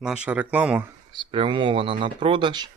Наша реклама спрямована на продаж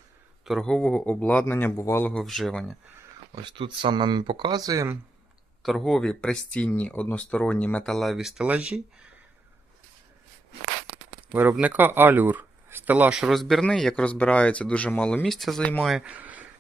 торгового обладнання бувалого вживання. Ось тут саме ми показуємо торгові пристінні односторонні металеві стелажі виробника Алюр. Стелаж розбірний, як розбирається, дуже мало місця займає.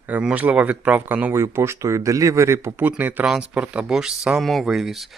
Е, Можлива відправка новою поштою Delivery, попутний транспорт або ж самовивіз.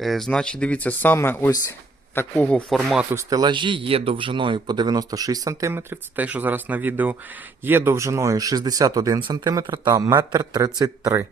Е, Значить, дивіться, саме ось такого формату стелажі є довжиною по 96 см, це те, що зараз на відео, є довжиною 61 см та 1,33 м.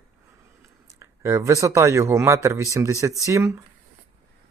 Е, Висота його 1,87 м.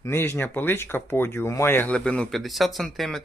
Нижня поличка подіуму має глибину 50 см,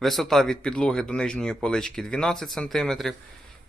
висота від підлоги до нижньої полички 12 см.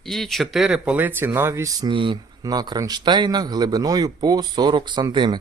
І 4 полиці навісні на кронштейнах глибиною по 40 см.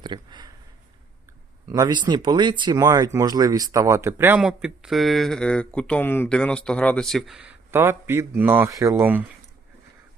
Навісні полиці мають можливість ставати прямо під е, е, кутом 90 градусів та під нахилом.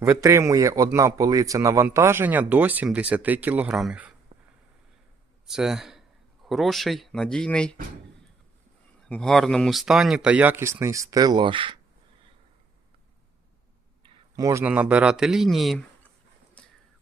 Витримує одна полиця навантаження до 70 кг. Це хороший, надійний, в гарному стані та якісний стелаж. Можна набирати лінії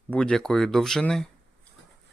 будь-якої довжини.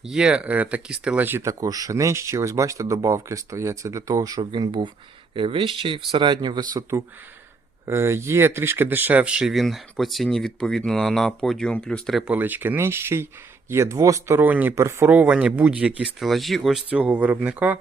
Є е, такі стелажі також нижчі. Ось бачите, добавки стоять. Для того, щоб він був е, вищий в середню висоту. Е, є трішки дешевший він по ціні, відповідно, на- подіум плюс три полички нижчий. Є двосторонні, перфоровані будь-які стелажі ось цього виробника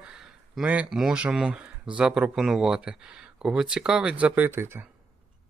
ми можемо запропонувати. Кого цікавить, запитуйте.